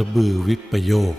ระบือวิปโยค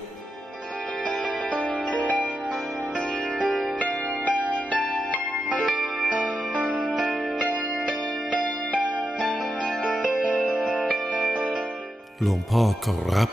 หลวงพ่อก็รับ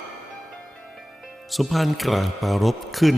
สมภารกลางปารบขึ้น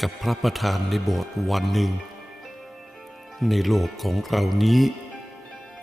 กับพระประธานในโบสถ์วันหนึ่ง ในโลกของเรานี้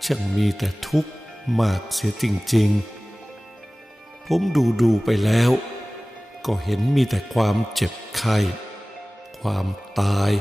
ช่างมีแต่ทุกข์มากเสียจริง ๆ ผมดูดูไปแล้ว ก็เห็นมีแต่ความเจ็บไข้ ความตาย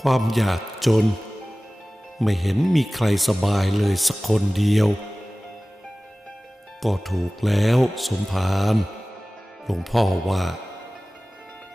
ความอยากจน ไม่เห็นมีใครสบายเลยสักคนเดียว ก็ถูกแล้วสมภารหลวงพ่อว่า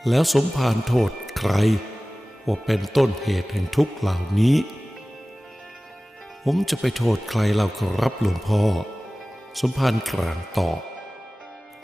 แล้วสมภารโทษใคร ว่าเป็นต้นเหตุแห่งทุกข์เหล่านี้ ผมจะไปโทษใครเราก็รับหลวงพ่อ สมภารกลางตอบ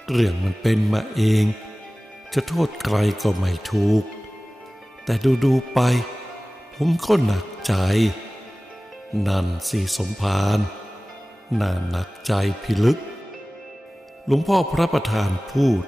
เรื่องมันเป็นมาเอง จะโทษใครก็ไม่ถูก แต่ดูๆไป ผมก็หนักใจ นั่นสิสมภารน่าหนักใจพิลึก หลวงพ่อพระประธานพูด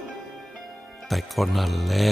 แต่ก็นั่นแหละ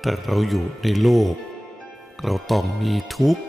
แต่เราอยู่ในโลก เราต้องมีทุกข์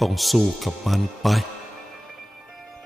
ต้องสู้กับมันไป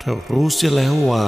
ถ้ารู้เสียแล้วว่า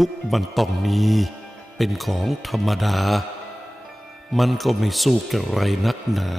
ทุกมันต้องมีเป็นของธรรมดา มันก็ไม่สู้กับไรนักหนา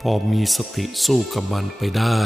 พอมีสติสู้กับมันไปได้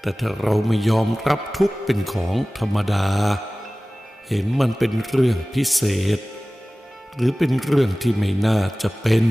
แต่ถ้าเราไม่ยอมรับทุกเป็นของธรรมดา เห็นมันเป็นเรื่องพิเศษ หรือเป็นเรื่องที่ไม่น่าจะเป็น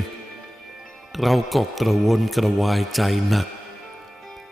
เราก็กระวนกระวายใจหนัก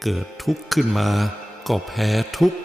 เกิดทุกข์ขึ้นมาก็แพ้ทุกข์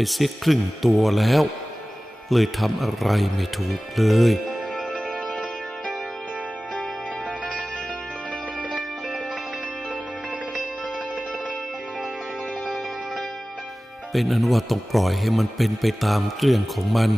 ไปเสียครึ่งตัวแล้ว เลยทำอะไรไม่ถูกเลย เป็นอันว่าต้องปล่อยให้มันเป็นไปตามเรื่องของมัน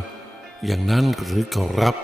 อย่างนั้นหรือก็รับ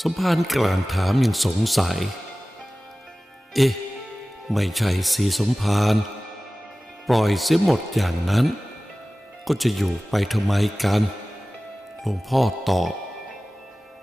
สมภารกลางถามอย่างสงสัย เอ๊ะ ไม่ใช่สีสมภารปล่อยเสียหมดอย่างนั้น ก็จะอยู่ไปทำไมกัน หลวงพ่อตอบ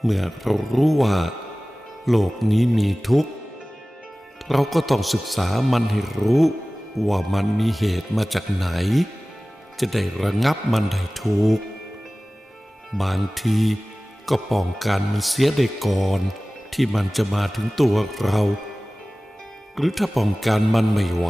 เมื่อเรารู้ว่า โลกนี้มีทุกข์ เราก็ต้องศึกษามันให้รู้ว่ามันมีเหตุมาจากไหน จะได้ระงับมันได้ถูก บางทีก็ป้องกันมันเสียได้ก่อน ที่มันจะมาถึงตัวเรา หรือถ้าป้องกันมันไม่ไหว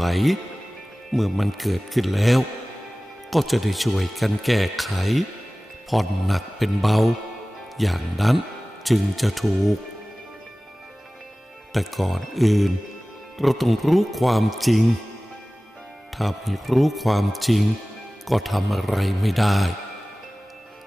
เมื่อมันเกิดขึ้นแล้ว ก็จะได้ช่วยกันแก้ไข ผ่อนหนักเป็นเบา อย่างนั้นจึงจะถูก แต่ก่อนอื่น เราต้องรู้ความจริง ถ้าไม่รู้ความจริง ก็ทำอะไรไม่ได้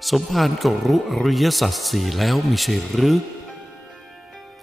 สมภารก็รู้อริยสัจสี่แล้วไม่ใช่หรือ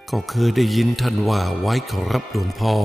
ก็เคยได้ยินท่านว่าไว้ขอรับหลวงพ่อ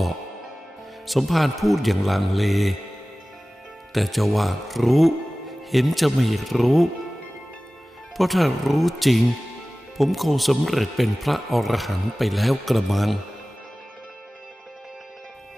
สมภารพูดอย่างลังเล แต่จะว่ารู้ เห็นจะไม่รู้ เพราะถ้ารู้จริง ผมคงสำเร็จเป็นพระอรหันต์ไปแล้วกระมัง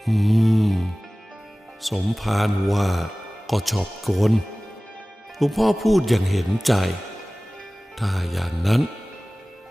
อืม สมภารว่าก็ชอบโกนหลวงพ่อพูดอย่างเห็นใจ ถ้าอย่างนั้น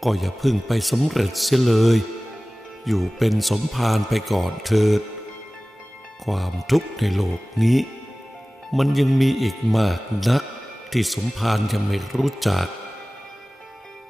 ก็อย่าพึ่งไปสำเร็จเสียเลย อยู่เป็นสมภารไปก่อนเถิด ความทุกข์ในโลกนี้ มันยังมีอีกมากนักที่สมภารยังไม่รู้จัก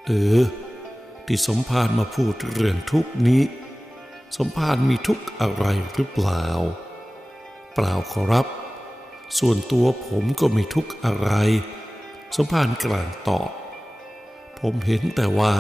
เออ ที่สมภารมาพูดเรื่องทุกนี้ สมภารมีทุกอะไรหรือเปล่า เปล่าขอรับ ส่วนตัวผมก็ไม่ทุกอะไร สมภารกลางตอบ ผมเห็นแต่ว่า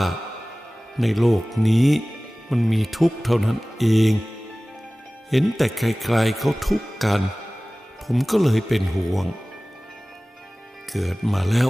ในโลกนี้มันมีทุกเท่านั้นเอง เห็นแต่ใครๆเขาทุกกัน ผมก็เลยเป็นห่วง เกิดมาแล้ว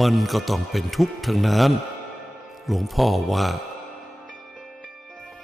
มันก็ต้องเป็นทุกข์ทั้งนั้น หลวงพ่อว่า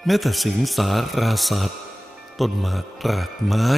แม้แต่สิงสาราสัตว์ต้นหมากรากไม้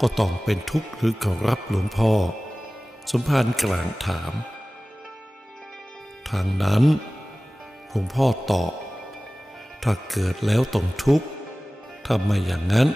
ก็ต้องเป็นทุกข์หรือเขารับหลวงพ่อ สมภารกลางถาม ทางนั้นหลวงพ่อตอบถ้าเกิดแล้วต้องทุกข์ถ้าไม่อย่างนั้น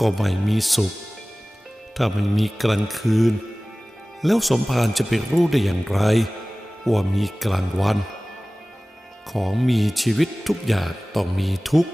ก็ไม่มีสุข ถ้าไม่มีกลางคืน แล้วสมภารจะไปรู้ได้อย่างไร ว่ามีกลางวัน ของมีชีวิตทุกอย่างต้องมีทุกข์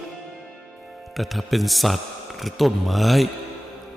แต่ถ้าเป็นสัตว์หรือต้นไม้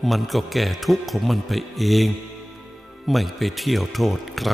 มันก็แก้ทุกข์ของมันไปเอง ไม่ไปเที่ยวโทษใคร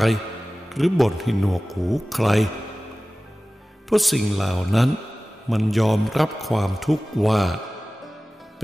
หรือบ่นให้หนวกหูใคร เพราะสิ่งเหล่านั้นมันยอมรับความทุกข์ว่า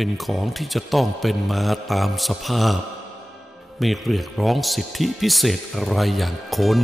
เป็นของที่จะต้องเป็นมาตามสภาพ ไม่เรียกร้องสิทธิพิเศษอะไรอย่างคน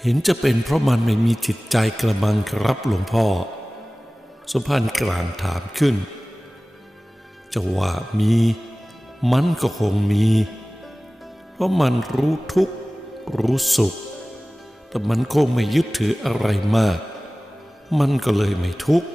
เห็นจะเป็นเพราะมันไม่มีจิตใจกระมังครับหลวงพ่อสมภารกลางถามขึ้น จะว่ามี มันก็คงมี เพราะมันรู้ทุกข์รู้สุข แต่มันคงไม่ยึดถืออะไรมาก มันก็เลยไม่ทุกข์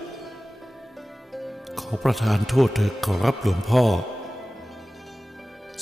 ขอประทานโทษเถิดขอรับหลวงพ่อ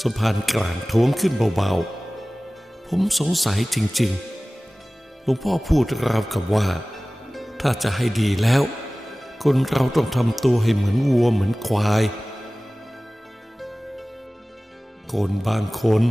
สมภารกลางท้วงขึ้นเบาๆ ผมสงสัยจริงๆ หลวงพ่อพูดราวกับว่า ถ้าจะให้ดีแล้ว คนเราต้องทำตัวให้เหมือนวัวเหมือนควาย คนบางคน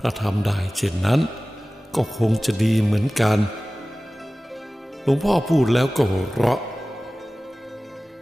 ถ้าทำได้เช่นนั้น ก็คงจะดีเหมือนกัน หลวงพ่อพูดแล้วก็หัวเราะ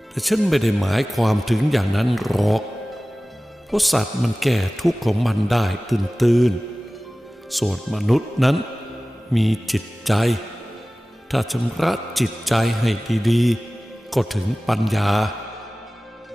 แต่ฉันไม่ได้หมายความถึงอย่างนั้นหรอก เพราะสัตว์มันแก้ทุกข์ของมันได้ตื่นๆส่วนมนุษย์นั้นมีจิตใจ ถ้าชำระจิตใจให้ดีๆ ก็ถึงปัญญา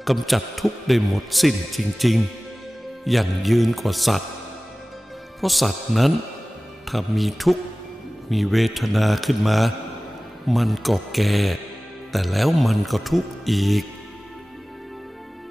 กำจัดทุกข์ได้หมดสิ้นจริงๆ อย่างยืนกว่าสัตว์ เพราะสัตว์นั้นถ้ามีทุกข์มีเวทนาขึ้นมา มันก็แก่ แต่แล้วมันก็ทุกข์อีก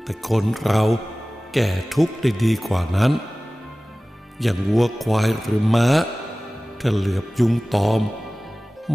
แต่คนเราแก่ทุกข์ได้ดีกว่านั้น อย่างวัวควายหรือม้า ถ้าเหลือบยุงตอม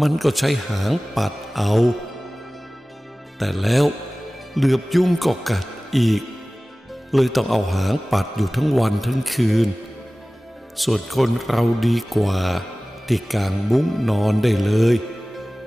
มันก็ใช้หางปัดเอา แต่แล้วเหลือบยุงก็กัดอีก เลยต้องเอาหางปัดอยู่ทั้งวันทั้งคืน ส่วนคนเราดีกว่า ที่กลางมุ้งนอนได้เลย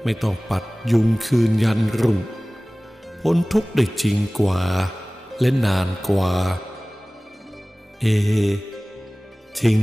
ไม่ต้องปัดยุงคืนยันรุ่งพ้นทุกข์ได้จริงกว่า และนานกว่า เอจริง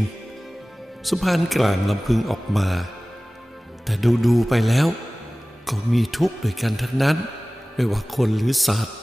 สุภานกลางลำพึงออกมา แต่ดูดูๆไปแล้ว ก็มีทุกข์ด้วยกันทั้งนั้น ไม่ว่าคนหรือสัตว์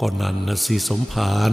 ก็นั่นนะสิสมภาร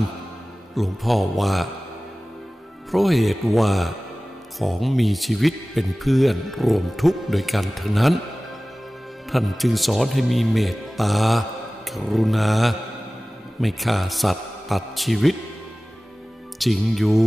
หลวงพ่อว่า เพราะเหตุว่าของมีชีวิตเป็นเพื่อนรวมทุกข์ด้วยกันทั้งนั้น ท่านจึงสอนให้มีเมตตา กรุณา ไม่ฆ่าสัตว์ตัดชีวิต จริงอยู่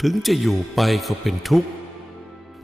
ถึงจะอยู่ไปก็เป็นทุกข์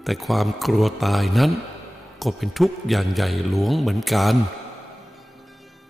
แต่ความกลัวตายนั้นก็เป็นทุกข์อย่างใหญ่หลวงเหมือนกัน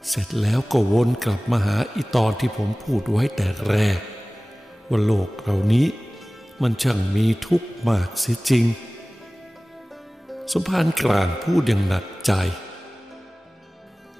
เสร็จแล้วก็วนกลับมาหาอีตอนที่ผมพูดไว้แต่แรก ว่าโลกเรานี้มันช่างมีทุกข์มากเสียจริง สมภารกลางพูดอย่างหนักใจ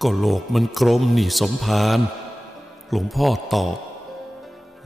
ก็โลกมันกลมนี่สมภารหลวงพ่อตอบ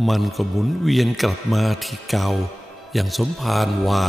มันก็หมุนเวียนกลับมาที่เก่าอย่างสมภารว่า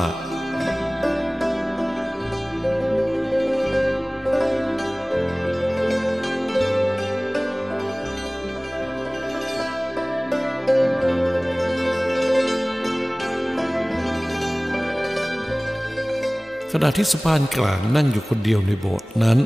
ณะที่สุภานกลางนั่งอยู่คนเดียวในโบสถ์นั้น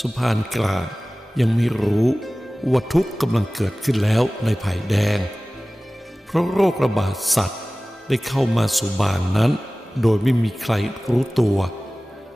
สุภานกลางยังไม่รู้ว่าทุกข์กำลังเกิดขึ้นแล้วในไผ่แดง เพราะโรคระบาดสัตว์ได้เข้ามาสู่บ้านนั้น โดยไม่มีใครรู้ตัว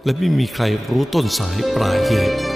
และไม่มีใครรู้ต้นสายปลายเหตุ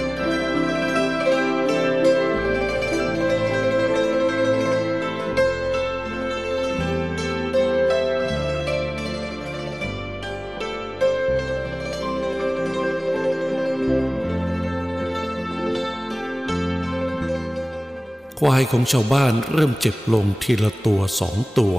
ของชาวบ้านเริ่มเจ็บลงทีละตัวสองตัว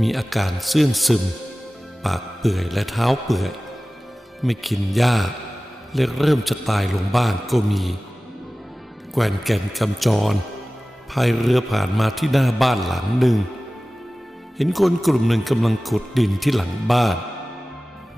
มีอาการเสื่องซึม ปากเปื่อยและเท้าเปื่อย ไม่กินหญ้าและเริ่มจะตายลงบ้างก็มี แกว่นแก่นกำจรพายเรือผ่านมาที่หน้าบ้านหลังหนึ่ง เห็นคนกลุ่มหนึ่งกำลังขุดดินที่หลังบ้าน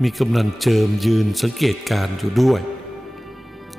มีกำนันเจิมยืนสังเกตการอยู่ด้วย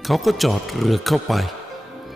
เขาก็จอดเรือเข้าไป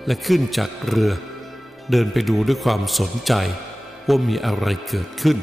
และขึ้นจากเรือ เดินไปดูด้วยความสนใจว่ามีอะไรเกิดขึ้น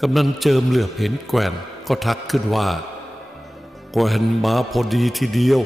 กำนันเจิมเหลือบเห็นแกวนก็ทักขึ้นว่า แกวนมาพอดีทีเดียว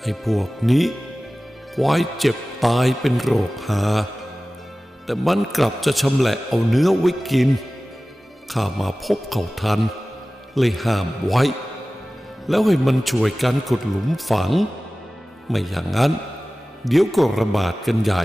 ไอ้พวกนี้ควายเจ็บตายเป็นโรคหา แต่มันกลับจะชำแหละเอาเนื้อไว้กิน ข้ามาพบเขาทัน เลยห้ามไว้ แล้วให้มันช่วยกันขุดหลุมฝัง ไม่อย่างนั้น เดี๋ยวก็ระบาดกันใหญ่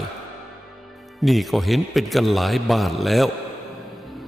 นี่ก็เห็นเป็นกันหลายบ้านแล้ว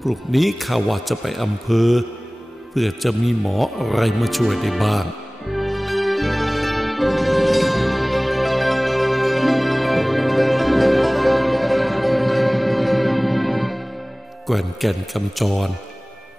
พรุ่งนี้ข้าว่าจะไปอำเภอ เพื่อจะมีหมออะไรมาช่วยได้บ้างแก่นแก่นกำจร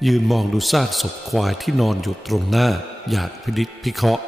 ยืนมองดูซากศพควายที่นอนอยู่ตรงหน้า อยางพินิจพิเคราะห์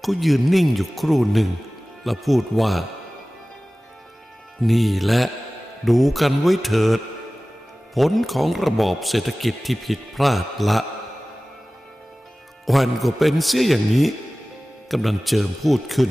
เขายืนนิ่งอยู่ครู่หนึ่ง แล้วพูดว่า นี่แหละดูกันไว้เถิด ผลของระบอบเศรษฐกิจที่ผิดพลาดละวันก็เป็นเสียอย่างนี้กำลังเจิมพูดขึ้น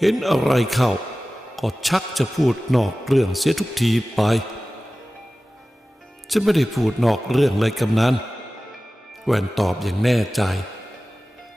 เห็นอะไรเข้าก็ชักจะพูดนอกเรื่องเสียทุกทีไปฉันไม่ได้พูดนอกเรื่องเลยกำนันแวนตอบอย่างแน่ใจ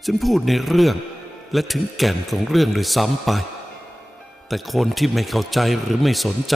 ฉันพูดในเรื่อง และถึงแก่นของเรื่องโดยซ้ำไป แต่คนที่ไม่เข้าใจหรือไม่สนใจ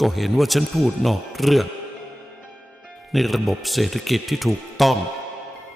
ก็เห็นว่าฉันพูดนอกเรื่อง ในระบบเศรษฐกิจที่ถูกต้อง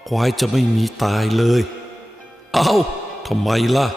ควายจะไม่มีตายเลย เอา้าทำไมล่ะ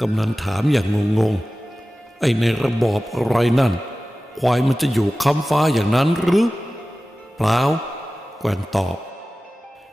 กำนันถามอย่างงงๆ ไอในระบอบอะไรนั่น ควายมันจะอยู่ค้ำฟ้าอย่างนั้นหรือ เปล่า แกวนตอบ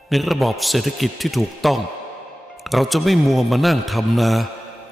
ในระบอบเศรษฐกิจที่ถูกต้อง เราจะไม่มัวมานั่งทำนา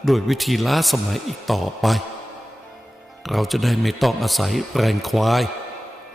ด้วยวิธีล้าสมัยอีกต่อไป เราจะได้ไม่ต้องอาศัยแรงควาย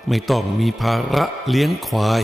ไม่ต้องมีภาระเลี้ยงควาย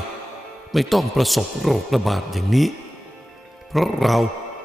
ไม่ต้องประสบโรคระบาดอย่างนี้ เพราะเรา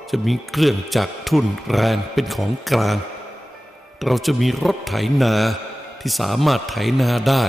จะมีเครื่องจักรทุ่นแรงเป็นของกลาง เราจะมีรถไถนาที่สามารถไถนาได้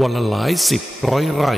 วันละหลายสิบร้อยไร่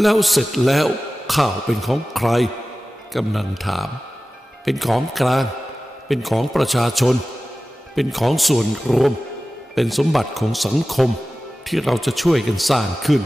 แล้วเสร็จแล้วข้าวเป็นของใคร กำนันถาม เป็นของกลาง เป็นของประชาชน เป็นของส่วนรวม เป็นสมบัติของสังคมที่เราจะช่วยกันสร้างขึ้น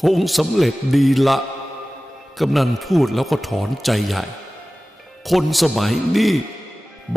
คงสำเร็จดีละกำนันพูดแล้วก็ถอนใจใหญ่ คนสมัยนี้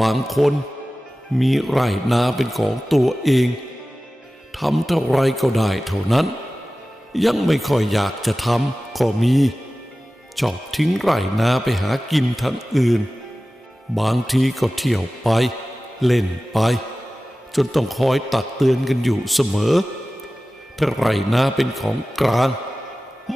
บางคนมีไร่นาเป็นของตัวเองทำเท่าไรก็ได้เท่านั้น ยังไม่ค่อยอยากจะทำก็มี ชอบทิ้งไร่นาไปหากินทางอื่น บางทีก็เที่ยวไป เล่นไป จนต้องคอยตักเตือนกันอยู่เสมอ ถ้าไร่นาเป็นของกลาง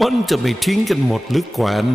มันจะไม่ทิ้งกันหมดหรือแกวน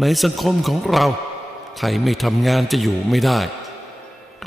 ในสังคมของเราใครไม่ทำงานจะอยู่ไม่ได้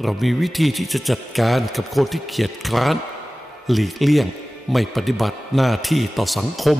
เรามีวิธีที่จะจัดการกับคนที่เกียจคร้าน หลีกเลี่ยงไม่ปฏิบัติหน้าที่ต่อสังคม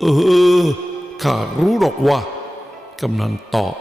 เออ ข้ารู้หรอกว่ากำนันตอบ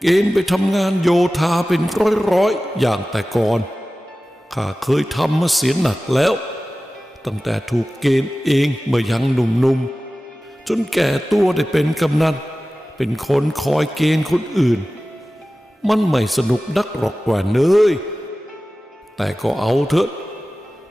เกณฑ์ไปทำงานโยธาเป็นร้อยๆ อย่างแต่ก่อน ข้าเคยทำมาเสียหนักแล้ว ตั้งแต่ถูกเกณฑ์เองเมื่อยังหนุ่มๆ จนแก่ตัวได้เป็นกำนัน เป็นคนคอยเกณฑ์คนอื่น มันไม่สนุกนักหรอกกว่าเนยแต่ก็เอาเถอะ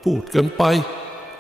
พูดกันไป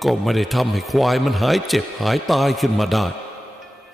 ก็ไม่ได้ทำให้ควายมันหายเจ็บหายตายขึ้นมาได้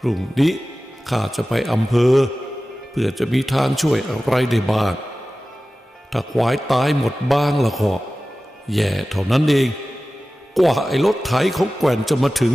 รุ่งนี้ข้าจะไปอำเภอ เพื่อจะมีทางช่วยอะไรได้บ้าง ถ้าควายตายหมดบ้างละก็แย่เท่านั้นเอง กว่าไอ้รถไถของแกว่นจะมาถึง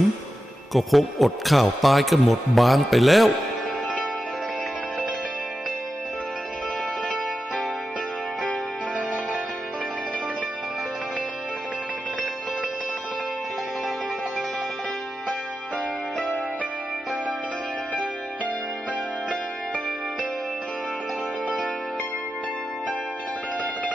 ก็คงอดข้าวตายกันหมดบางไปแล้ว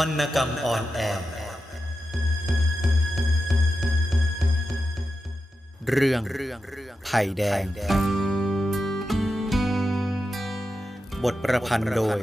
วรรณกรรมออนแอร์เรื่องไผ่แดง บทประพันธ์โดย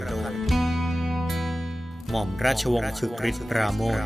หม่อมราชวงศ์คึกฤทธิ์ปราโมท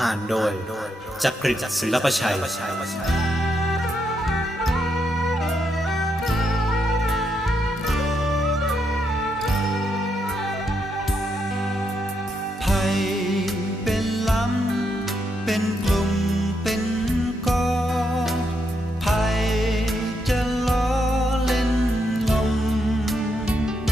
อ่านโดยจักริดศิลปชัย